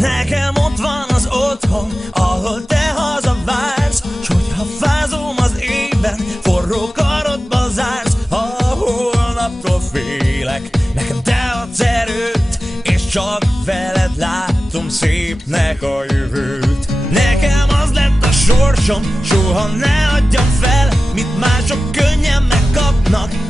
Nekem ott van az otthon, ahol te hazavársz. S hogyha fázom az ében, forró karodba zársz. Ha holnaptól félek, nekem te adsz erőt És csak veled látom szépnek a jövőt. Nekem az lett a sorsom, soha ne adjam fel Mit mások könnyen megkapnak,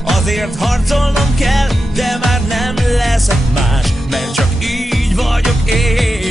azért harcolnom kell De már nem leszek más, mert csak így vagyok én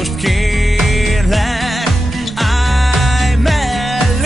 Most kérlek, állj mellém.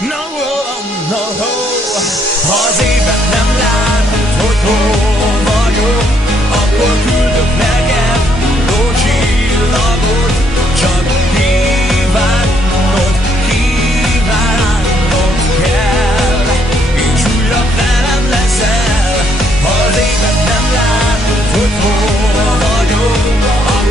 No, no, no Ha az évet nem látod, hogy hol vagyok Akkor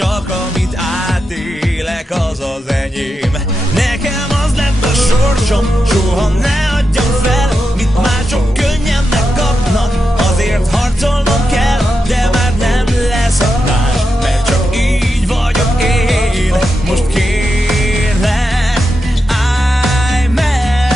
csak amit átélek az az enyém. Nekem az lett a sorsom, soha ne adjam fel Mit mások könnyen megkapnak, azért harcolnom kell De már nem leszek más, mert csak így vagyok én. Most kérlek, állj mellém.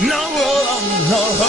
No, no, no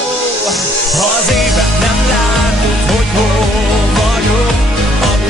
Ha az évet nem látod, hogy hol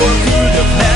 Akkor küldök neked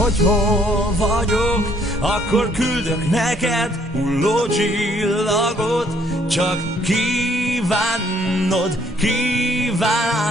hogy hol vagyok, akkor küldök neked hulló csillagot, csak kívánod, kívánod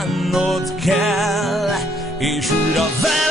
kell, és újra velem